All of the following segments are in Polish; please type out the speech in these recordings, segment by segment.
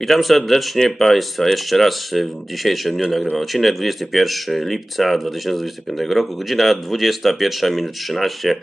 Witam serdecznie Państwa jeszcze raz w dzisiejszym dniu nagrywam odcinek 21 lipca 2025 roku, godzina 21 minut 13.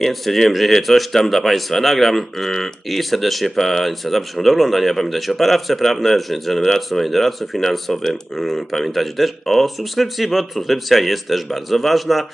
Więc stwierdziłem, że coś tam dla Państwa nagram mm, i serdecznie Państwa zapraszam do oglądania. Pamiętajcie o parawce prawne, żadnym radcą i doradcą finansowym. Mm, Pamiętajcie też o subskrypcji, bo subskrypcja jest też bardzo ważna.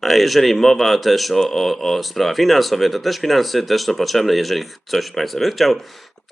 A jeżeli mowa też o, o, o sprawach finansowych, to też finanse też są potrzebne. Jeżeli coś Państwo by chciał,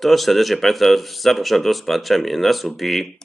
to serdecznie Państwa zapraszam do wsparcia mnie na SUPI.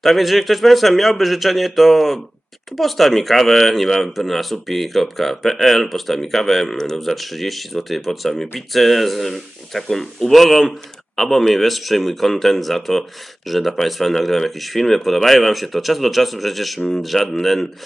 Tak więc, jeżeli ktoś Państwa miałby życzenie, to, to postaw mi kawę, nie mam na supi.pl, postaw mi kawę lub za 30 zł podstaw mi pizzę z, taką ubogą, albo mnie wesprzyj mój content za to, że dla Państwa nagrywam jakieś filmy, podobają Wam się to czas do czasu, przecież żaden,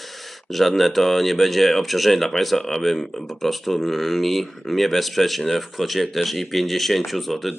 żadne to nie będzie obciążenie dla Państwa, aby po prostu mi, mnie wesprzeć no, w kwocie też i 50 zł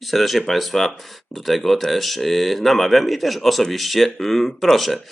i serdecznie Państwa do tego też yy, namawiam i też osobiście mm, proszę.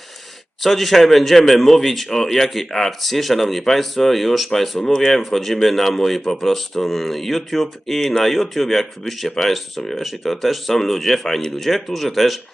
Co dzisiaj będziemy mówić o jakiej akcji? Szanowni Państwo, już Państwu mówię, wchodzimy na mój po prostu mm, YouTube i na YouTube, jakbyście Państwo sobie weszli, to też są ludzie, fajni ludzie, którzy też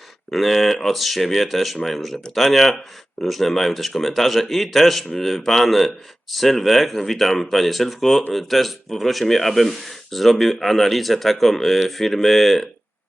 od siebie też mają różne pytania, różne mają też komentarze i też y, pan Sylwek, witam panie Sylwku, też poprosił mnie, abym zrobił analizę taką y, firmy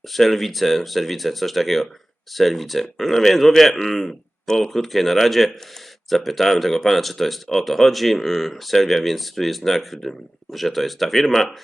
Selwice, Selwice, coś takiego, Selwice. No więc mówię, mm, po krótkiej naradzie zapytałem tego pana, czy to jest o to chodzi. Mm, Selvia, więc tu jest znak, że to jest ta firma.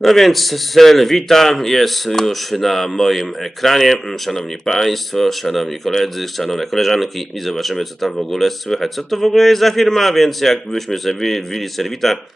No więc Selwita jest już na moim ekranie. Szanowni Państwo, szanowni koledzy, szanowne koleżanki i zobaczymy co tam w ogóle słychać. Co to w ogóle jest za firma, więc jakbyśmy sobie wbili Selwita,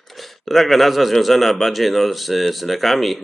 to taka nazwa związana bardziej no, z, z lekami,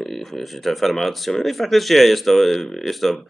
tą farmacją. No i faktycznie jest to, jest to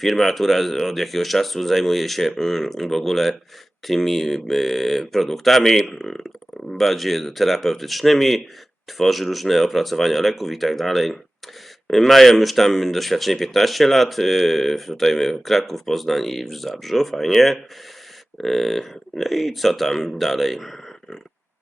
firma, która od jakiegoś czasu zajmuje się mm, w ogóle tymi y, produktami bardziej terapeutycznymi, tworzy różne opracowania leków i tak dalej. Mają już tam doświadczenie 15 lat, y, tutaj Kraków, Poznań i w Zabrzu, fajnie. Y, No i co tam dalej?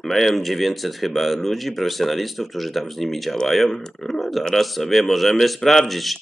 Mają 900 chyba ludzi, profesjonalistów, którzy tam z nimi działają. No zaraz sobie możemy sprawdzić.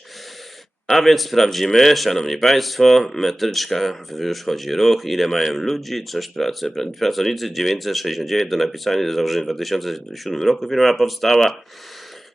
A więc sprawdzimy, szanowni państwo, metryczka, już chodzi ruch, ile mają ludzi, coś pracy. Pracownicy 969 do napisania do założenia w 2007 roku firma powstała.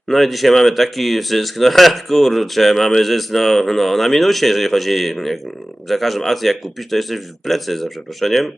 No i dzisiaj mamy taki zysk, no kurczę, mamy zysk no, no, na minusie, jeżeli chodzi, jak, za każdą akcję jak kupisz, to jesteś w plecy, za przeproszeniem.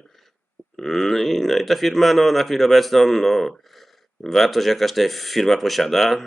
No i, no i ta firma, no na chwilę obecną, no wartość jakaś ta firma posiada.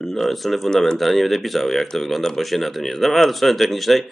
No, od strony fundamentalnej nie będę pisał, jak to wygląda, bo się na tym nie znam, ale od strony technicznej.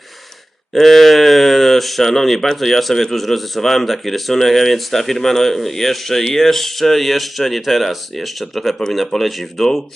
Eee, szanowni Państwo, ja sobie tu zrozysowałem taki rysunek, a więc ta firma, no jeszcze, jeszcze, jeszcze nie teraz, jeszcze trochę powinna polecieć w dół.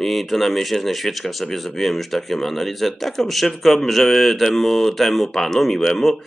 I tu na miesięcznych świeczkach sobie zrobiłem już taką analizę, taką szybką, żeby temu, temu panu miłemu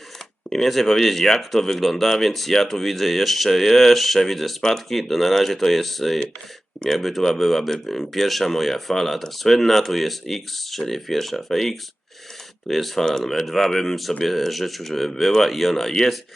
mniej więcej powiedzieć, jak to wygląda, więc ja tu widzę jeszcze, jeszcze widzę spadki, to na razie to jest y, jakby tu byłaby pierwsza moja fala, ta słynna, tu jest X, czyli pierwsza FX, tu jest fala numer 2, bym sobie życzył, żeby była i ona jest.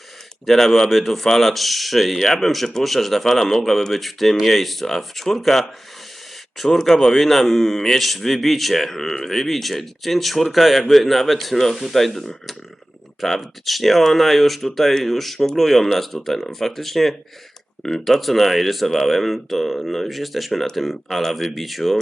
Teraz byłaby tu fala 3. Ja bym przypuszczał, że ta fala mogłaby być w tym miejscu, a w czwórka, czwórka powinna mieć wybicie, mm, wybicie. Więc czwórka jakby nawet, no tutaj, praktycznie ona już tutaj, już szmuglują nas tutaj, no faktycznie to, co narysowałem, to no już jesteśmy na tym ala wybiciu.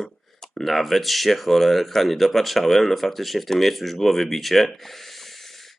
Nawet się cholerka nie dopatrzałem. No faktycznie w tym miejscu już było wybicie.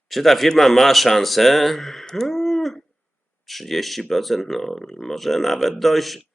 Czy ta firma ma szansę? Hmm, 30%, no może nawet dojść.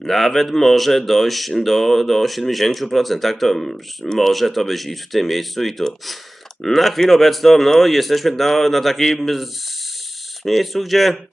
Nawet może dojść do, do 70%. Tak to może to być i w tym miejscu, i tu. Na chwilę obecną, no jesteśmy na, na takim miejscu, gdzie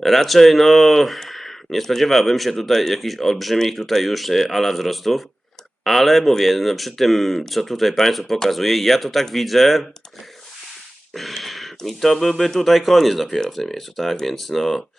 Raczej no nie spodziewałbym się tutaj jakichś olbrzymich tutaj już y, ala wzrostów, ale mówię, no przy tym co tutaj Państwu pokazuję, ja to tak widzę i to byłby tutaj koniec dopiero w tym miejscu, tak, więc no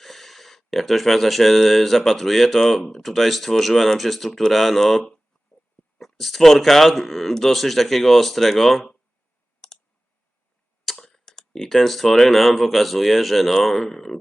jak ktoś Państwa się zapatruje, to tutaj stworzyła nam się struktura, no stworka mm, dosyć takiego ostrego, i ten stworek nam pokazuje, że no,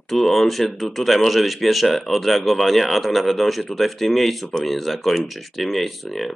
tu on się, tu, tutaj może być pierwsze odreagowanie, a tak naprawdę on się tutaj w tym miejscu powinien zakończyć, w tym miejscu, nie?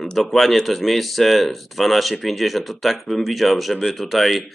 dokładnie to jest miejsce z 12,50. To tak bym widział, żeby tutaj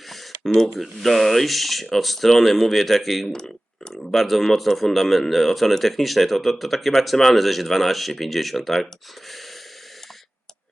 mógł dojść od strony, mówię, takiej bardzo mocno fundament, oceny technicznej, to, to, to takie maksymalne zejście 12,50, tak?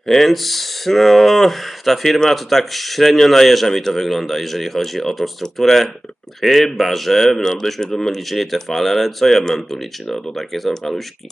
Więc no, ta firma to tak średnio najeżdża mi to wygląda, jeżeli chodzi o tą strukturę. Chyba, że no, byśmy tu liczyli te fale, ale co ja mam tu liczyć? No to takie są faluśki.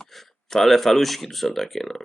Fale, faluśki tu są takie, no.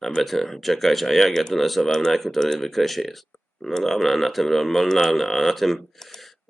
Nawet, czekajcie, a jak ja tu narysowałem, na jakim to wykresie jest? No dobra, na tym normalnym, a na tym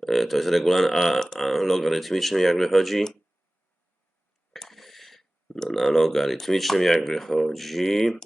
e, to jest regularny, a, a logarytmicznym jak wychodzi? No na logarytmicznym jak wychodzi?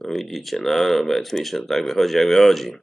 No widzicie, na logarytmicznym to tak wychodzi jak wychodzi.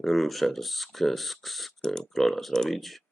No, Muszę to sk, sk, sk, klona zrobić.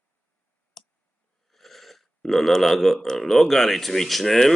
No na lago, logarytmicznym,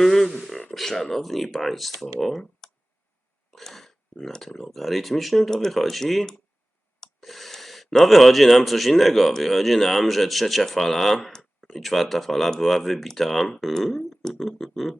szanowni państwo, na tym logarytmicznym to wychodzi, no wychodzi nam coś innego. Wychodzi nam, że trzecia fala i czwarta fala była wybita. Hmm?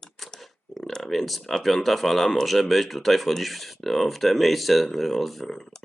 A więc, a piąta fala może być tutaj wchodzić w, no, w te miejsce,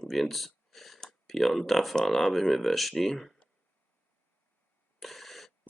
więc piąta fala byśmy weszli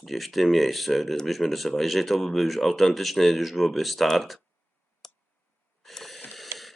gdzieś w tym miejscu, jak byśmy rysowali. Jeżeli to byłby już autentyczny, już byłoby start,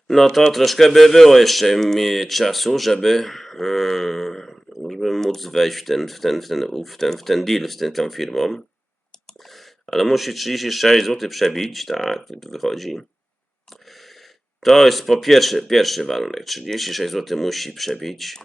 no to troszkę by było jeszcze czasu, żeby, mm, żeby móc wejść w ten, w ten, w ten, w ten, w ten deal z tą firmą. Ale musi 36 zł przebić, tak, wychodzi. To jest po pierwszy, pierwszy warunek. 36 zł musi przebić.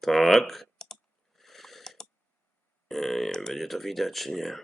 Tak. Nie wiem, będzie to widać, czy nie.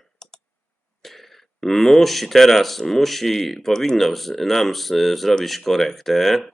Musi teraz, musi, powinno nam zrobić korektę.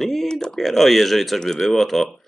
I dopiero jeżeli coś by było, to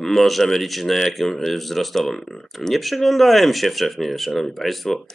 możemy liczyć na jakąś wzrostową. Nie przyglądałem się wcześniej, Szanowni Państwo,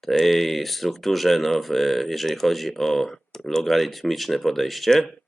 tej strukturze, no, jeżeli chodzi o logarytmiczne podejście.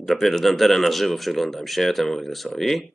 Dopiero Dantera na żywo przyglądam się temu wykresowi.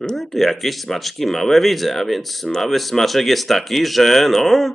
No i tu jakieś smaczki małe widzę, a więc mały smaczek jest taki, że no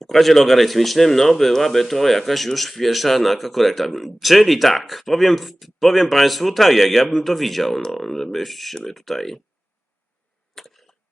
w układzie logarytmicznym no byłaby to jakaś już pierwsza naka korekta. Czyli tak, powiem, powiem Państwu tak, jak ja bym to widział, no, żeby, żeby tutaj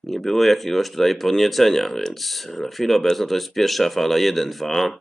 nie było jakiegoś tutaj podniecenia, więc na chwilę obecną to jest pierwsza fala 1-2.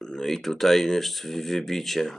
No i tutaj jest wybicie.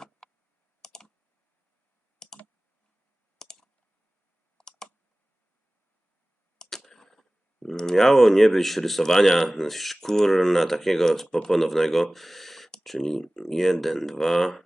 Miało nie być rysowania szkórna takiego ponownego, czyli 1, 2,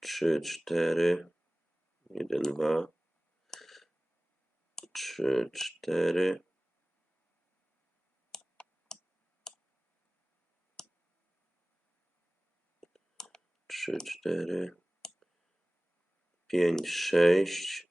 3, 4, 1, 2, 3, 4. Trzy, cztery, pięć, sześć,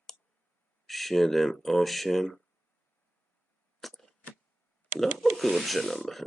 siedem, osiem. No kurczę, no.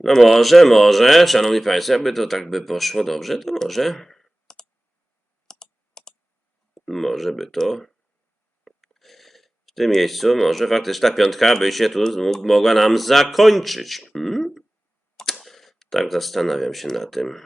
No może, może, szanowni państwo, jakby to tak by poszło dobrze, to może. Może by to. W tym miejscu może faktycznie ta piątka by się tu mogła nam zakończyć. Hmm? Tak zastanawiam się na tym.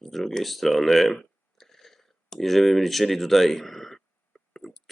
Z drugiej strony, jeżeli liczyli tutaj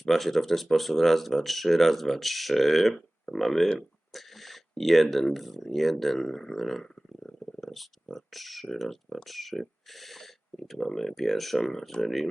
właśnie to w ten sposób, raz, dwa, trzy, raz, dwa, trzy, mamy jeden, jeden, raz, dwa, trzy, raz, dwa, trzy. I tu mamy pierwszą, czyli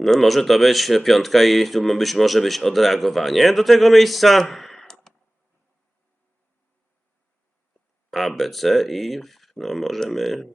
no może to być piątka i tu być, może być odreagowanie do tego miejsca. A, B, C i no możemy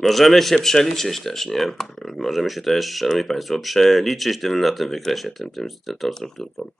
Możemy się przeliczyć też, nie? Możemy się też, szanowni państwo, przeliczyć tym, na tym wykresie, tym, tym, tym, tą strukturką.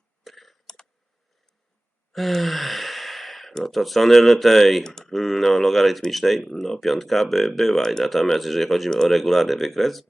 No to strony tej no, logarytmicznej, no piątka by była. I Natomiast jeżeli chodzi o regularny wykres,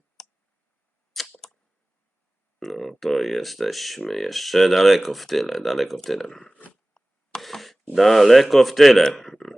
no to jesteśmy jeszcze daleko w tyle, daleko w tyle. Daleko w tyle,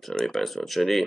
szanowni państwo, czyli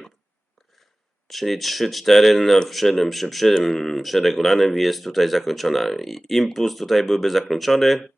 Czyli 3-4 no, przy, przy, przy, przy regularnym jest tutaj zakończona. Impuls tutaj byłby zakończony.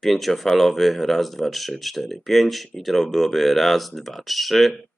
Pięciofalowy. Raz, dwa, trzy, cztery, pięć. I to byłoby raz, dwa, trzy.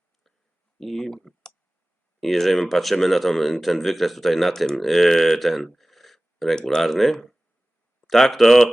I jeżeli patrzymy na tą, ten wykres tutaj na tym, yy, ten regularny. Tak, to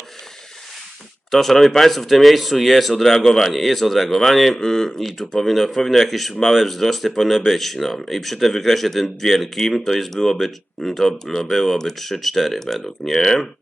to, szanowni państwo, w tym miejscu jest odreagowanie. Jest odreagowanie mm, i tu powinno, powinno jakieś małe wzrosty powinny być. No. I przy tym wykresie tym wielkim to jest byłoby, to no, byłoby 3-4 według mnie.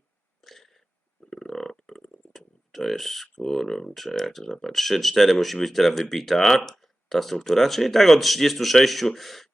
No, to jest kurczę, jak to zobaczyć. 3-4 musi być teraz wybita ta struktura, czyli tak od 36,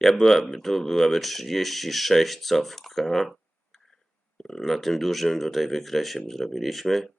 jak byłaby, tu byłaby 36 cofka. Na tym dużym tutaj wykresie zrobiliśmy.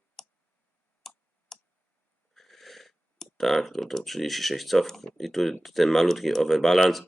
Tak, to, to 36 cofk i tu ten malutki overbalance.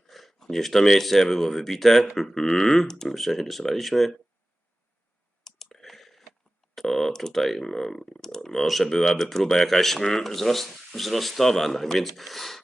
Gdzieś to miejsce było wybite. Mhm. Wcześniej rysowaliśmy. To tutaj mo- może byłaby próba jakaś mm, wzrost, wzrostowa, tak więc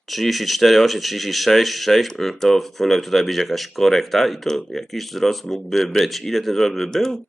34, 8, 36, 6 mm, to powinna tutaj być jakaś korekta i to jakiś wzrost mógłby być. Ile ten wzrost by był?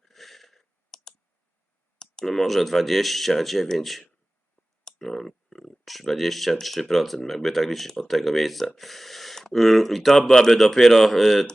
No może 29, no, 23%, jakby tak liczyć od tego miejsca. Mm, I to byłaby dopiero y,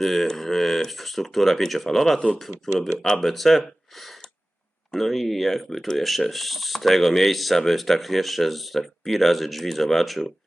y, y, struktura pięciofalowa, tu byłoby ABC. No i jakby tu jeszcze z tego miejsca by tak jeszcze z tak pi razy drzwi zobaczył,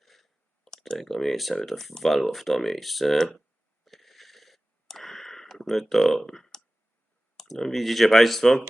tego miejsca by to walło w to miejsce. No i to, no widzicie Państwo,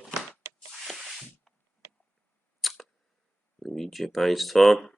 widzicie Państwo,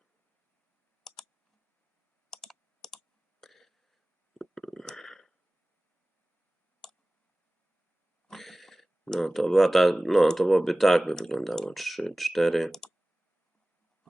No to była ta, no to byłoby tak by wyglądało. 3, 4.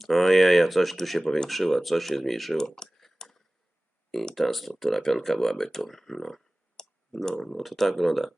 Ojej, a coś tu się powiększyło, coś się zmniejszyło. I ta struktura piątka byłaby tu. No, no, no to tak wygląda.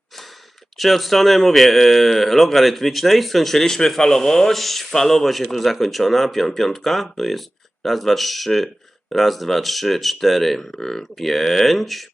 Czy od strony, mówię, e, logarytmicznej skończyliśmy falowość. Falowość jest tu zakończona, pią, piątka. To jest raz, dwa, trzy, raz, dwa, trzy, cztery, mm, pięć.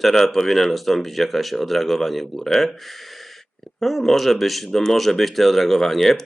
Teraz powinno nastąpić jakaś odreagowanie w górę. No, może być, no, może być to odreagowanie.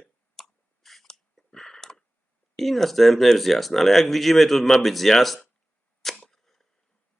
I następny zjazd. No, ale jak widzimy, tu ma być zjazd.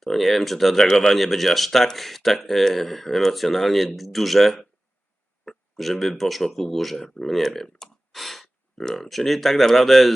To nie wiem, czy to odreagowanie będzie aż tak, tak e, emocjonalnie duże, żeby poszło ku górze. No nie wiem. No, czyli tak naprawdę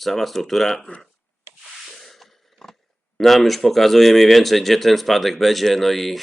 cała struktura nam już pokazuje mniej więcej, gdzie ten spadek będzie, no i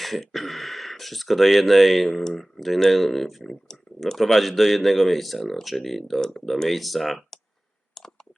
wszystko do jednej, do jednego, no prowadzi do jednego miejsca, no, czyli do, do miejsca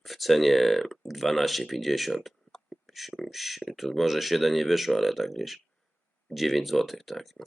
w cenie 12,50. Tu może 7 nie wyszło, ale tak gdzieś 9 zł, tak. No.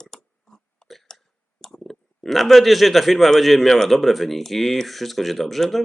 Nawet jeżeli ta firma będzie miała dobre wyniki, wszystko będzie dobrze, to,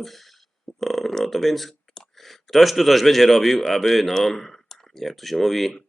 no, no to więc ktoś tu coś będzie robił, aby, no, jak to się mówi,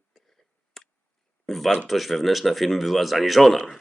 wartość wewnętrzna firmy była zaniżona.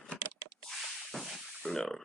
No.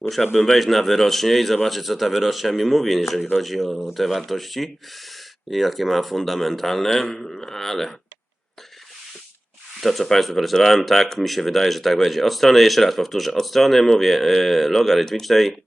Musiałbym wejść na wyrocznie i zobaczyć, co ta wyrocznia mi mówi, jeżeli chodzi o te wartości, jakie ma fundamentalne, ale to, co Państwu porysowałem, tak mi się wydaje, że tak będzie. Od strony, jeszcze raz powtórzę, od strony, mówię, e, logarytmicznej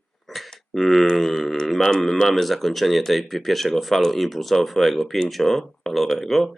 mm, mamy, mamy zakończenie tej pi- pierwszego falu impulsowego, pięciofalowego.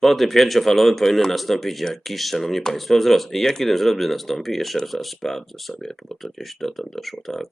Po tym pięciofalowym powinny nastąpić jakiś, szanowni państwo, wzrost. I jaki ten wzrost by nastąpił? Jeszcze raz, sprawdzę sobie, bo to gdzieś dotąd doszło, tak?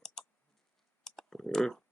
Mhm. Tak,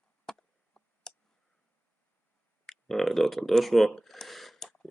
dotąd doszło.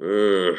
Mm.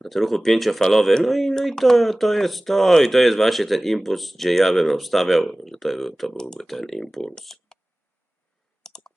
Na ten ruchu pięciofalowy, no i, no i to, to jest to, i to jest właśnie ten impuls, gdzie ja bym obstawiał, że to, to byłby ten impuls.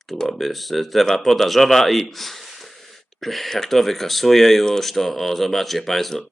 Tu byłaby strefa podażowa i jak to wykasuje już, to o, zobaczcie Państwo,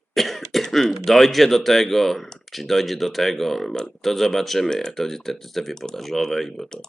dojdzie do tego, czy dojdzie do tego, to zobaczymy, jak to będzie te strefy podażowej, bo to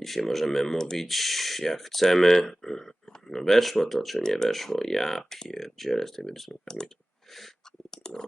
dzisiaj możemy mówić jak chcemy. No weszło to, czy nie weszło? Ja pierdzielę z tymi rysunkami. No.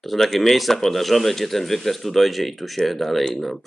To są takie miejsca podażowe, gdzie ten wykres tu dojdzie i tu się dalej no,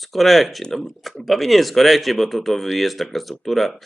skorekci. No, powinien skorekcie, bo tu to jest taka struktura,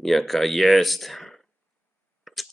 jaka jest.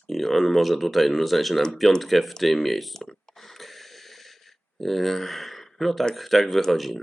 I on może tutaj no, znaleźć nam piątkę w tym miejscu. Yy, No tak, tak wychodzi.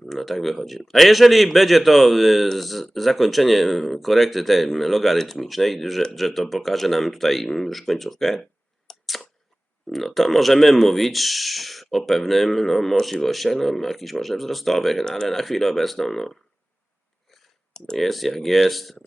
No tak wychodzi. A jeżeli będzie to z- zakończenie yy, korekty tej logarytmicznej, że, że to pokaże nam tutaj już końcówkę, no to możemy mówić o pewnym no, możliwościach, no jakichś może wzrostowych, no, ale na chwilę obecną no, no jest jak jest.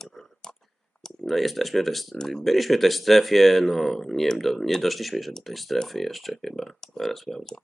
No jesteśmy też, byliśmy w tej strefie, no nie wiem, do, nie doszliśmy jeszcze do tej strefy jeszcze chyba, zaraz sprawdzę.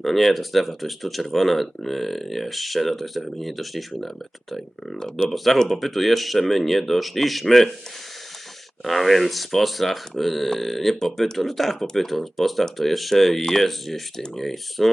No nie, ta strefa to jest tu czerwona, y, jeszcze do tej strefy my nie doszliśmy nawet tutaj. No, do postrachu popytu jeszcze my nie doszliśmy. A więc postrach, y, nie popytu, no tak, popytu, postrach to jeszcze jest gdzieś w tym miejscu.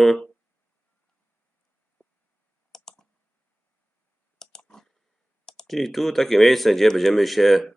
Czyli tu takie miejsce, gdzie będziemy się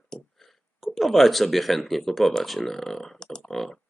kupować sobie chętnie, kupować. No, o.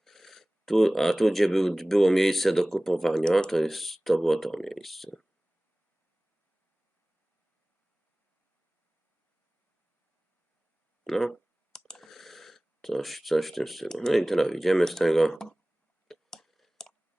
Tu, a tu, gdzie był, było miejsce do kupowania, to, jest, to było to miejsce. No, coś, coś w tym stylu. No i teraz idziemy z tego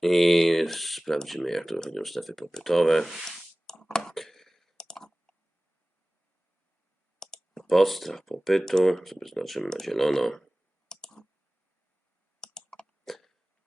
i sprawdzimy, jak tu wychodzą strefy popytowe. Postrach popytu, sobie znaczymy na zielono.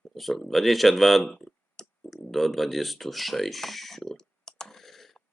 To są 22 do 26.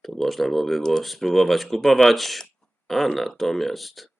To można byłoby było spróbować kupować, a natomiast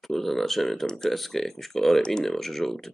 tu zaznaczymy tą kreskę jakimś kolorem innym, może żółty.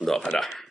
Dobra.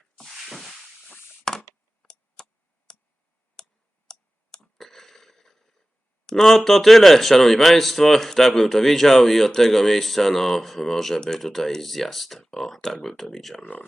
No to tyle, szanowni państwo. Tak bym to widział i od tego miejsca, no, może by tutaj zjazd. O, tak bym to widział, no.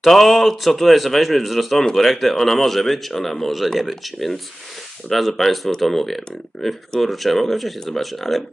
To, co tutaj zawaliśmy wzrostową korektę, ona może być, ona może nie być, więc od razu Państwu to mówię. Kurczę, mogę wcześniej zobaczyć, ale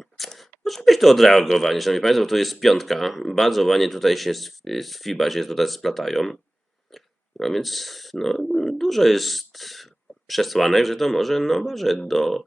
może być to odreagowanie, szanowni Państwo, tu jest piątka, bardzo ładnie tutaj się z FIBA się tutaj splatają. No więc, no, dużo jest przesłanek, że to może, no może do,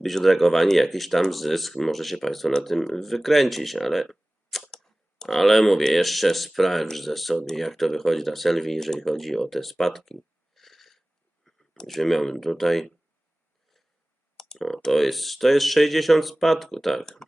być odreagowani jakiś tam zysk, może się Państwo na tym wykręcić, ale, ale mówię, jeszcze sprawdzę sobie, jak to wychodzi na Selvi, jeżeli chodzi o te spadki. Że miałbym tutaj, no to jest, to jest 60 spadku, tak.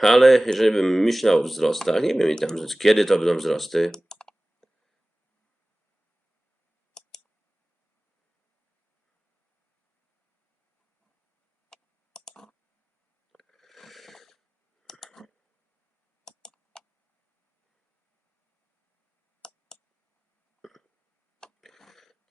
Ale jeżeli bym myślał o wzrostach, nie wiem tam, kiedy to będą wzrosty,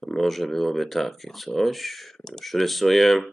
może byłoby takie coś. Już rysuję.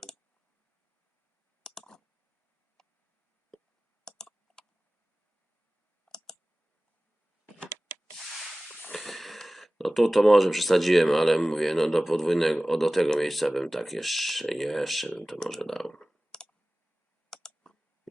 No tu to może przesadziłem, ale mówię, no do podwójnego, o, do tego miejsca bym tak jeszcze, jeszcze bym to może dał.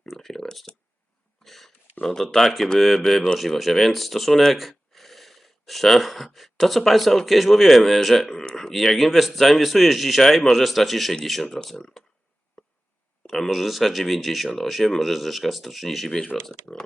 Na chwilę obecną. No to takie byłyby możliwości. A więc stosunek To, co Państwu kiedyś mówiłem, że jak inwest- zainwestujesz dzisiaj, możesz stracić 60%. A może zyskać 98%, może zyskać 135%. No.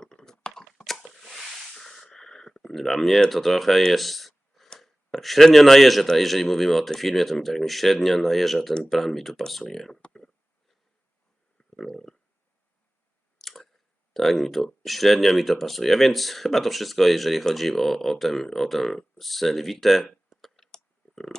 Dla mnie to trochę jest tak średnio najeżdżę, tak, jeżeli mówimy o tej firmie, to mi tak średnio najeżdża, ten plan mi tu pasuje. No. Tak mi to, średnio mi to pasuje, więc chyba to wszystko, jeżeli chodzi o, o, tę, o tę Selwitę.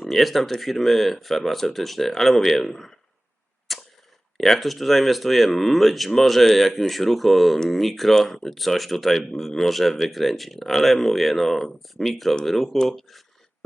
Nie znam tej firmy farmaceutycznej, ale mówię, jak ktoś tu zainwestuje, być może jakimś ruchu mikro coś tutaj może wykręcić, ale mówię, no w mikro wyruchu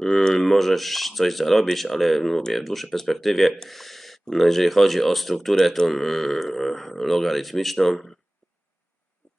mm, możesz coś zarobić, ale mówię, w dłuższej perspektywie, no jeżeli chodzi o strukturę tą mm, logarytmiczną,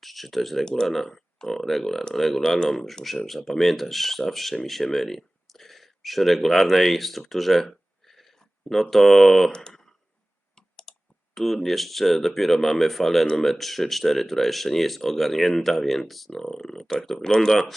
czy to jest regularna? O, regularną. Regularną, już muszę zapamiętać, zawsze mi się myli. Przy regularnej strukturze, no to tu jeszcze dopiero mamy falę numer 3-4, która jeszcze nie jest ogarnięta, więc no, no tak to wygląda.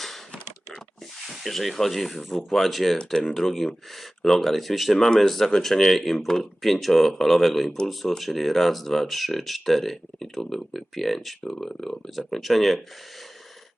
Jeżeli chodzi w w układzie tym drugim logarytmicznym, mamy zakończenie impul- pięciofalowego impulsu, czyli raz, dwa, trzy, cztery. I tu byłby pięć, byłby, byłoby zakończenie.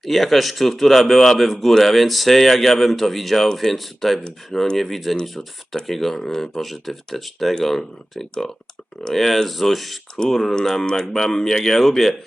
I jakaś struktura byłaby w górę, a więc jak ja bym to widział, więc tutaj no, nie widzę nic takiego y, pożytywnego, tylko o Jezuś, kurna, jak, mam, jak ja lubię,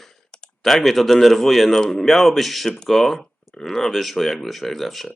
tak mnie to denerwuje, no miało być szybko, no wyszło jak wyszło, jak zawsze.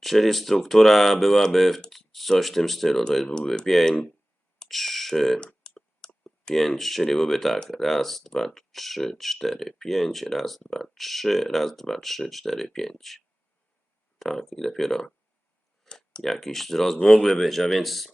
Czyli struktura byłaby w coś w tym stylu, to jest byłby 5, 3, 5, czyli byłby tak, raz, dwa, trzy, cztery, pięć, raz, dwa, trzy, raz, dwa, trzy, cztery, pięć. Tak, i dopiero jakiś wzrost mógłby być, a więc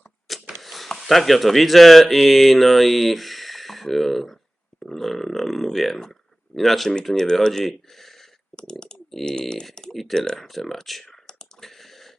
tak ja to widzę i no i no, no mówię, inaczej mi tu nie wychodzi i, i tyle w temacie.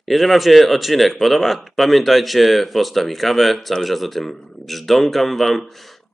Jeżeli Wam się odcinek podoba, pamiętajcie, postaw kawę, cały czas o tym brzdąkam Wam,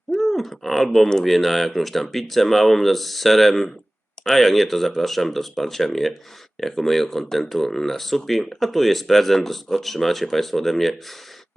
no, albo mówię na jakąś tam pizzę małą z serem, a jak nie, to zapraszam do wsparcia mnie jako mojego kontentu na supi, a tu jest prezent, otrzymacie Państwo ode mnie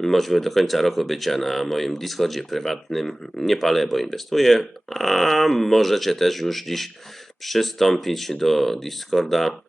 możliwość do końca roku bycia na moim Discordzie prywatnym. Nie palę, bo inwestuję, a możecie też już dziś przystąpić do Discorda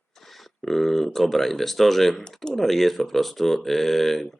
mm, Cobra Inwestorzy, która jest po prostu yy,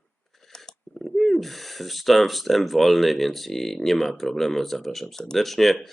wstęp, wstęp wolny, więc i nie ma problemu, zapraszam serdecznie.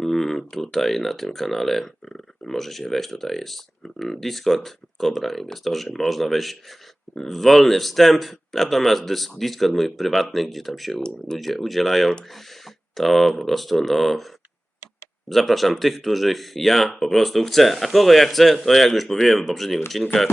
Mm, Tutaj na tym kanale mm, możecie wejść, tutaj jest mm, Discord, Cobra Inwestorzy, można wejść. Wolny wstęp, natomiast Discord mój prywatny, gdzie tam się ludzie udzielają, to po prostu no zapraszam tych, których ja po prostu chcę. A kogo ja chcę, to jak już mówiłem w poprzednich odcinkach,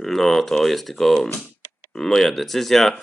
no to jest tylko moja decyzja.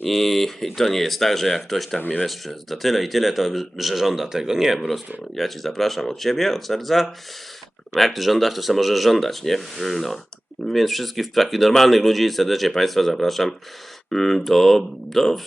I, I to nie jest tak, że jak ktoś tam mnie wesprze za tyle i tyle, to że żąda tego. Nie, po prostu. Ja ci zapraszam od ciebie, od serca. A jak ty żądasz, to sam możesz żądać, nie? No. Więc wszystkich takich normalnych ludzi serdecznie Państwa zapraszam mm, do, do,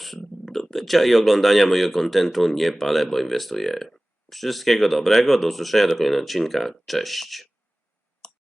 do bycia i oglądania mojego kontentu. Nie palę, bo inwestuję. Wszystkiego dobrego, do usłyszenia do kolejnego odcinka. Cześć.